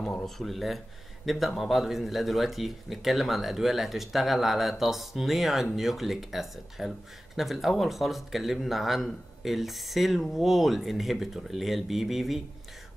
مع رسول الله. نبدأ مع بعض بإذن الله دلوقتي. نتكلم عن الأدوية اللي هتشتغل على تصنيع ال nucleic acid. حلو. إحنا في الأول خالص اتكلمنا عن ال cell wall inhibitor اللي هي ال BBV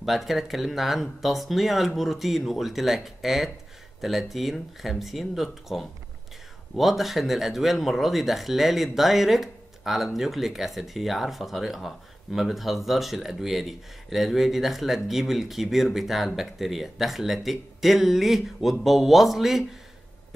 وبعد كده اتكلمنا عن تصنيع البروتين وقلت لك at 30 50 dot com واضح إن الأدوية المرة دي داخلالي direct على ال nucleic acid هي عارفة طريقها. ما بتهزرش الأدوية دي. الأدوية دي داخلة تجيب الكبير بتاع البكتيريا. داخلة تقتل لي وتبوظ لي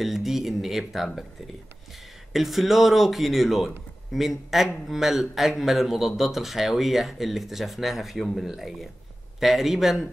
ال DNA بتاع البكتيريا. الفلوروكينولون من أجمل أجمل المضادات الحيوية اللي اكتشفناها في يوم من الأيام. تقريبا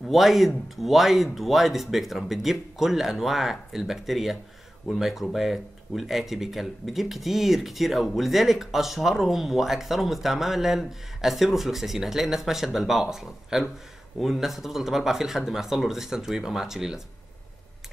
wide wide wide spectrum بتجيب كل أنواع البكتيريا والميكروبات وال atypical بتجيب كتير كتير قوي. ولذلك أشهرهم وأكثرهم استعمالا السيبروفلوكساسين هتلاقي الناس ماشية تبلبعه أصلا. حلو؟ والناس هتفضل تبلبع فيه لحد ما يحصل له resistant ويبقى ما عادش ليه لازمة.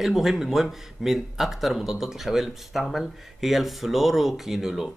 المهم المهم من أكتر المضادات الحيوية اللي بتستعمل هي الفلوروكينولون.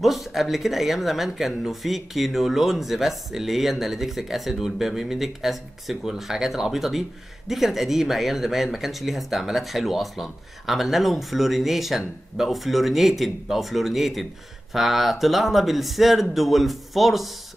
بص قبل كده أيام زمان كانوا في quinolones بس اللي هي ال nalidixic acid وال pipemidic acid والحاجات العبيطة دي. دي كانت قديمة أيام زمان ما كانش ليها استعمالات حلوة أصلا. عملنا لهم fluorination بقوا fluorinated بقوا fluorinated فطلعنا بال third وال fourth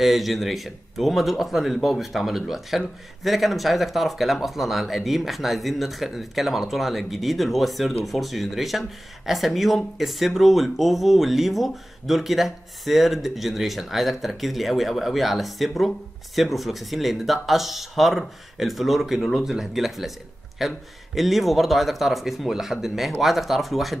generation وهم دول أصلا اللي بقوا بيستعملوا دلوقتي. حلو. لذلك أنا مش عايزك تعرف كلام أصلا عن القديم. إحنا عايزين ندخل نتكلم على طول عن الجديد اللي هو ال third وال fourth generation. اساميهم ال cipro وال oflo وال levo. دول كده third generation. عايزك تركز لي قوي قوي قوي على ال cipro ال ciprofloxacin لأن ده أشهر ال fluoroquinolones اللي هتجيلك في الأسئلة. حلو. ال levo برضو عايزك تعرف اسمه إلى حد ما. وعايزك تعرف لي واحد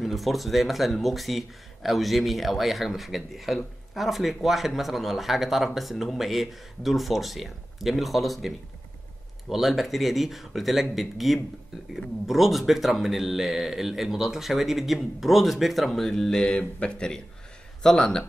من ال fourth زي مثلا ال moxi أو gemi أو أي حاجة من الحاجات دي. حلو. اعرف لك واحد مثلا ولا حاجة تعرف بس إن هم إيه دول fourth يعني. جميل خالص جميل. والله البكتيريا دي قلت لك بتجيب broad spectrum من المضادات الحيوية دي بتجيب broad spectrum من البكتيريا. صلى على النبي.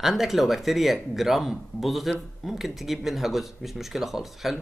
عندك لو بكتيريا gram positive ممكن تجيب منها جزء مش مشكلة خالص. حلو.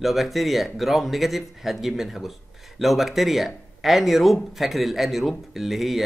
لو بكتيريا gram negative هتجيب منها جزء. لو بكتيريا anaerobe فاكر ال anaerobe اللي هي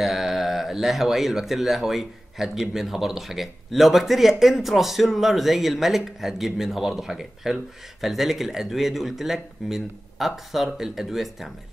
لا هوائيه البكتيريا لا هوائيه هتجيب منها برضه حاجات. لو بكتيريا intracellular زي الملك هتجيب منها برضه حاجات. حلو؟ فلذلك الأدوية دي قلت لك من أكثر الأدوية استعمالا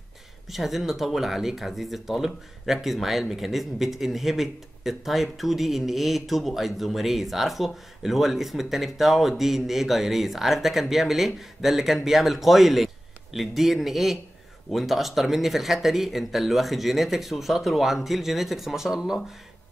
مش عايزين نطول عليك عزيزي الطالب. ركز معايا ال mechanism. بت inhibit ال type 2 DNA topoisomerase عارفه؟ اللي هو الاسم التاني بتاعه DNA gyrase. عارف ده كان بيعمل إيه؟ ده اللي كان بيعمل coiling لل DNA وانت اشطر مني في الحتة دي انت اللي واخد genetics وشاطر وعنتيل genetics ما شاء الله.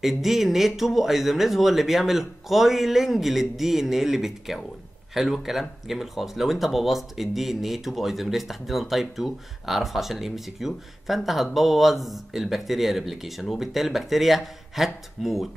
ال DNA topoisomerase هو اللي بيعمل coiling لل DNA اللي بيتكون. حلو الكلام؟ جميل خالص. لو انت بوظت ال DNA topoisomerase تحديدا type 2 اعرفها عشان ال MCQ فانت هتبوظ ال bacteria replication وبالتالي البكتيريا هتموت.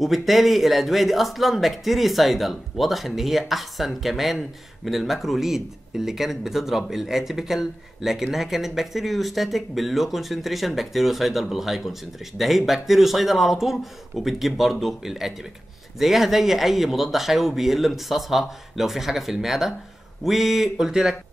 وبالتالي الأدوية دي أصلا bactericidal واضح إن هي أحسن كمان من ال macrolide اللي كانت بتضرب ال atypical لكنها كانت bacteriostatic بال low concentration bactericidal بال high concentration ده هي bactericidal على طول وبتجيب برضه ال atypical زيها زي أي مضاد حيوي بيقل امتصاصها لو في حاجة في المعدة. وقلت لك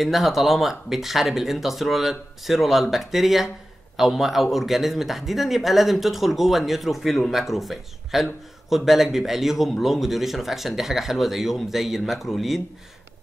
إنها طالما بتحارب ال intracellular bacteria أو ما أو organism تحديدا يبقى لازم تدخل جوه ال neutrophil وال macrophage. حلو؟ خد بالك بيبقى ليهم long duration of action دي حاجة حلوة زيهم زي ال macrolide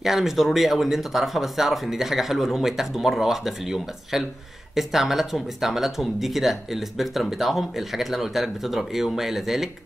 يعني مش ضروري قوي إن أنت تعرفها بس اعرف إن دي حاجة حلوة إن هم يتاخدوا مرة واحدة في اليوم بس. حلو؟ استعمالاتهم استعمالاتهم دي كده ال spectrum بتاعهم. الحاجات اللي أنا قلت لك بتضرب إيه وما إلى ذلك.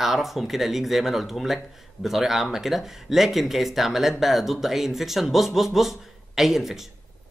أعرفهم كده ليك زي ما أنا قلتهم لك بطريقة عامة كده. لكن كاستعمالات بقى ضد أي infection بص بص بص أي infection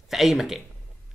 في أي مكان.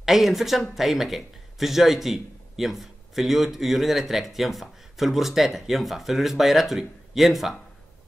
أي infection في أي مكان. في ال GIT ينفع في ال urinary tract ينفع في البروستاتا ينفع في ال respiratory ينفع.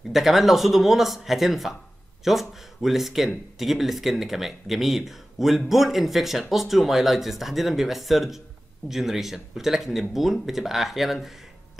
ده كمان لو pseudomonas هتنفع. شفت؟ وال skin تجيب ال skin كمان. جميل. وال bone infection osteomyelitis تحديدا بيبقى ال third generation قلت لك إن ال bone بتبقى أحيانا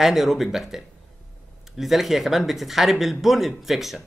anaerobic bacteria لذلك هي كمان بتتحارب بال bone infection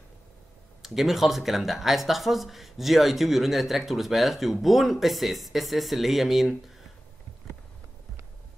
جميل خالص الكلام ده. عايز تحفظ؟ GIT و urinary tract و respiratory و bone S S S S اللي هي مين؟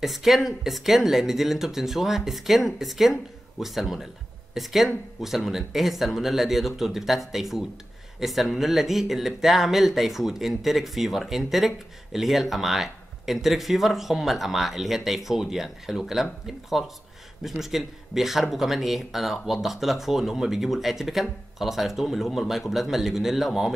skin skin لأن دي اللي أنتوا بتنسوها. skin skin والسالمونيلا. skin وسالمونيلا. إيه السالمونيلا دي يا دكتور؟ دي بتاعت التيفود. السالمونيلا دي اللي بتعمل تيفود. enteric fever. enteric اللي هي الأمعاء. enteric fever حمى الأمعاء اللي هي التيفود يعني. حلو الكلام؟ جميل خالص. مش مشكلة. بيحاربوا كمان إيه؟ أنا وضحت لك فوق إن هم بيجيبوا ال atypical خلاص عرفتهم اللي هم ال mycoplasma ال legionella ومعاهم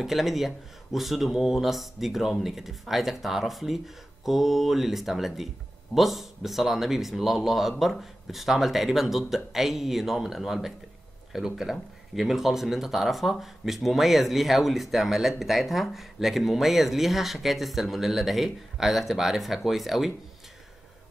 الكلاميديا. وال pseudomonas دي gram negative. عايزك تعرف لي كل الاستعمالات دي. بص بالصلاة على النبي بسم الله الله أكبر بتستعمل تقريبا ضد أي نوع من أنواع البكتيريا. حلو الكلام. جميل خالص إن أنت تعرفها. مش مميز ليها قوي الاستعمالات بتاعتها لكن مميز ليها حكاية السالمونيلا ده. اهي عايزك تبقى عارفها كويس قوي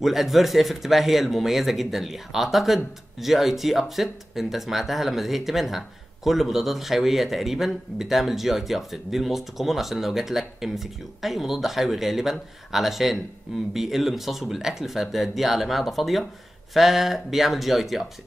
وال adverse effect بقى هي المميزة جدا ليها. أعتقد GIT upset أنت سمعتها لما زهقت منها. كل المضادات الحيوية تقريبا بتعمل GIT upset دي ال most common عشان لو جات لك MCQ أي مضاد حيوي غالبا علشان بيقل امتصاصه بالأكل فبتديه على معدة فاضية فبيعمل GIT upset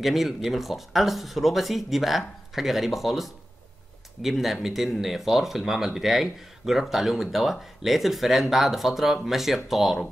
جميل جميل خالص. ال arthropathy دي بقى حاجة غريبة خالص. جبنا 200 فار في المعمل بتاعي جربت عليهم الدواء لقيت الفئران بعد فترة ماشية بتعرج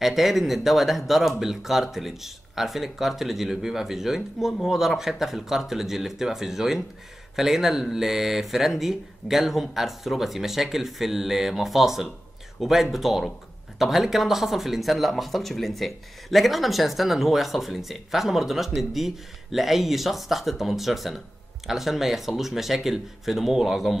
أتاري إن الدواء ده ضرب بال cartilage عارفين ال cartilage اللي بيبقى في ال joint؟ المهم هو ضرب حتة في ال cartilage اللي بتبقى في ال joint فلقينا الفئران دي جالهم arthropathy مشاكل في المفاصل وبقت بتعرج. طب هل الكلام ده حصل في الإنسان؟ لا ما حصلش في الإنسان. لكن إحنا مش هنستنى إن هو يحصل في الإنسان. فإحنا ما رضيناش نديه لأي شخص تحت ال 18 سنة علشان ما يحصلوش مشاكل في نمو العظام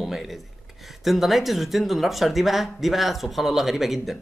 وما إلى ذلك. tendonitis و tendon rupture دي بقى دي بقى سبحان الله غريبة جدا.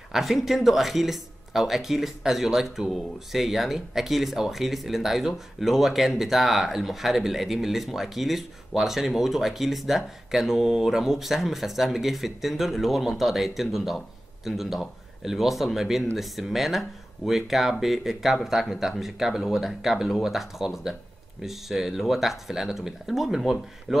عارفين tendo Achilles أو أكيلس as you like to say يعني أكيلس أو أخيلس اللي أنت عايزه اللي هو كان بتاع المحارب القديم اللي اسمه أكيلس وعلشان يموتوا أكيلس ده كانوا رموه بسهم فالسهم جه في ال tendon اللي هو المنطقة ده ال tendon ده ال tendon ده اللي بيوصل ما بين السمانة والكعب الكعب بتاعك من تحت مش الكعب اللي هو ده الكعب اللي هو تحت خالص ده مش اللي هو تحت في الأناتومي ده. المهم المهم اللي هو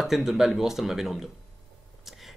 التندون بقى اللي بيوصل ما بينهم دول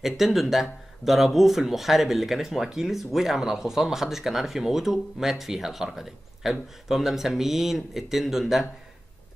التندون ده ضربوه في المحارب اللي كان اسمه اكيلس وقع من على الحصان محدش كان عارف يموته مات فيها الحركة دي. حلو؟ فقمنا مسميين التندون ده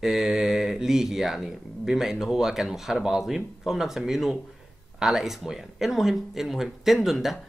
آه ليه يعني؟ بما إن هو كان محارب عظيم فقمنا مسمينه على اسمه يعني. المهم المهم التندون ده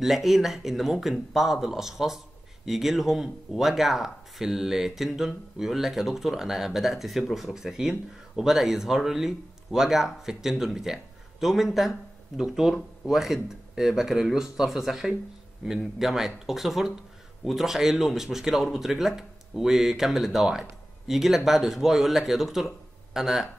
لقينا إن ممكن بعض الأشخاص يجي لهم وجع في التندون ويقول لك يا دكتور أنا بدأت سيبروفلوكساسين وبدأ يظهر لي وجع في التندون بتاعي. تقوم أنت دكتور واخد بكالوريوس صرف صحي من جامعة أوكسفورد وتروح قايل له مش مشكلة أربط رجلك وكمل الدواء عادي. يجي لك بعد أسبوع يقول لك يا دكتور أنا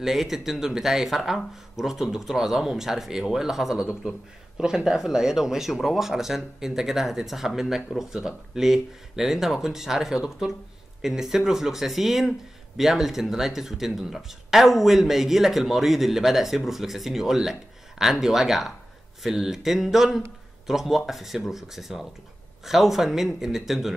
لقيت التندون بتاعي فرقع ورحت للدكتور عظام ومش عارف إيه. هو إيه اللي حصل يا دكتور؟ تروح أنت قافل العيادة وماشي ومروح علشان أنت كده هتتسحب منك رخصتك. ليه؟ لأن أنت ما كنتش عارف يا دكتور إن السيبروفلوكساسين بيعمل tendonitis و tendon rupture أول ما يجي لك المريض اللي بدأ سيبروفلوكساسين يقول لك عندي وجع في ال tendon تروح موقف السيبروفلوكساسين على طول. خوفا من إن ال tendon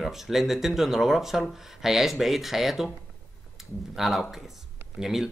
rupture لأن ال tendon rupture هيعيش بقية حياته على عكاز. جميل؟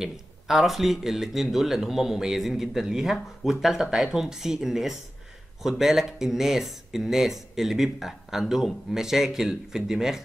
جميل. أعرف لي الاثنين دول لأن هم مميزين جدا ليها والثالثه بتاعتهم CNS خد بالك الناس الناس اللي بيبقى عندهم مشاكل في الدماغ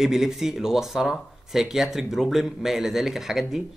epilepsy اللي هو الصرع psychiatric problem ما إلى ذلك الحاجات دي.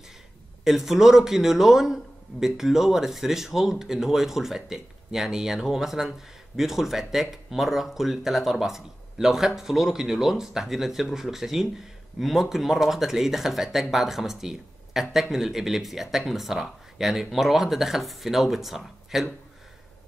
ال fluoroquinolone بت lower ال threshold إن هو يدخل في attack يعني يعني هو مثلا بيدخل في attack مرة كل 3 4 سنين. لو خدت fluoroquinolones تحديدا السيبروفلوكساسين ممكن مرة واحدة تلاقيه دخل في attack بعد خمس أيام attack من ال epilepsy attack من الصرع يعني مرة واحدة دخل في نوبة صرع حلو؟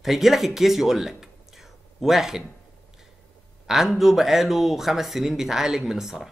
فيجي لك ال case يقول لك واحد عنده بقاله خمس سنين بيتعالج من الصرع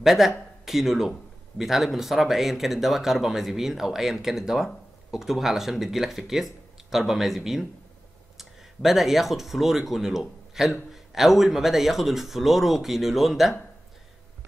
بدأ كينولون بيتعالج من الصرع ايا كان الدواء كاربامازيبين أو ايا كان الدواء اكتبها علشان بتجيلك في ال case carbamazepine بدأ ياخد فلوريكونولون. حلو. أول ما بدأ ياخد الفلوروكينولون ده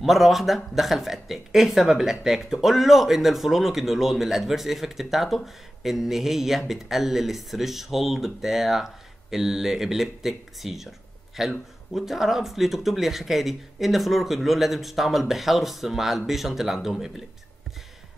مرة واحدة دخل في attack إيه سبب ال attack تقول له إن الفلونوكينولون من ال adverse effect بتاعته إن هي بتقلل ال threshold بتاع ال epileptic seizure حلو. وتعرف لي تكتب لي الحكاية دي إن فلوروكينولون لازم تستعمل بحرص مع ال patient اللي عندهم epilepsy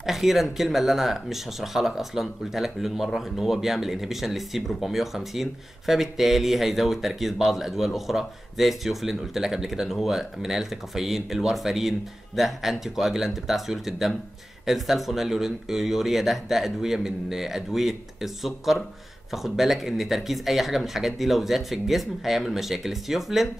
أخيرا كلمة اللي أنا مش هشرحها لك أصلا قلتها لك مليون مرة إن هو بيعمل inhibition لل CYP 450 فبالتالي هيزود تركيز بعض الأدوية الأخرى زي الثيوفيلين قلت لك قبل كده إن هو من عيلة الكافيين الوارفارين ده anticoagulant بتاع سيولة الدم. السلفونيليوريا ده ده أدوية من أدوية السكر. فخد بالك إن تركيز أي حاجة من الحاجات دي لو زاد في الجسم هيعمل مشاكل. الثيوفيلين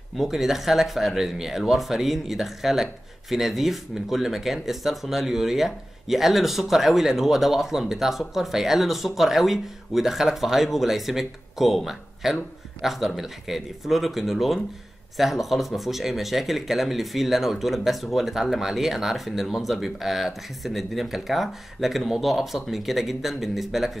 ممكن يدخلك في arrhythmia الوارفارين يدخلك في نزيف من كل مكان. السلفونيليوريا يقلل السكر قوي لأن هو دواء أصلا بتاع سكر فيقلل السكر قوي ويدخلك في hypoglycemic coma حلو؟ أحذر من الحكاية دي. فلوروكينولون سهل خالص ما فيهوش أي مشاكل. الكلام اللي فيه اللي أنا قلته لك بس هو اللي اتعلم عليه. أنا عارف إن المنظر بيبقى تحس إن الدنيا مكلكعة لكن الموضوع أبسط من كده جدا بالنسبة لك في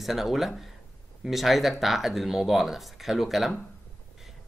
سنة أولى. مش عايزك تعقد الموضوع على نفسك. حلو الكلام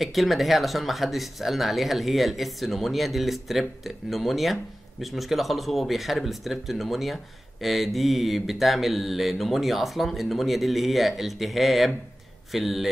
الكلمة ده هي علشان ما حدش يسألنا عليها اللي هي ال S. pneumoniae. دي ال strept pneumoniae. مش مشكلة خالص هو بيحارب ال strept pneumoniae. آه، دي بتعمل pneumonia أصلا. ال pneumonia دي اللي هي التهاب في ال-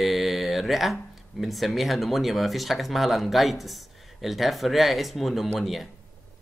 الرئة. بنسميها pneumonia. ما فيش حاجة اسمها lungitis. التهاب في الرئة اسمه pneumonia.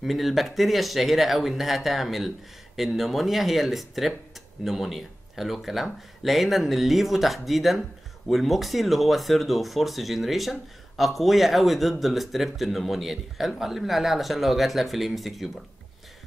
من البكتيريا الشهيرة قوي إنها تعمل ال pneumonia هي ال strept pneumoniae. حلو الكلام. لقينا إن ال levo تحديدا وال moxi اللي هو third و fourth generation اقوياء قوي ضد ال strept ال pneumoniae دي. حلو علمنا عليها علشان لو جات لك في ال MCQ برضه.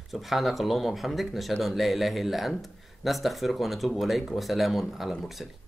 سبحانك اللهم وبحمدك نشهد أن لا إله إلا أنت. نستغفرك ونتوب إليك وسلام على المرسلين.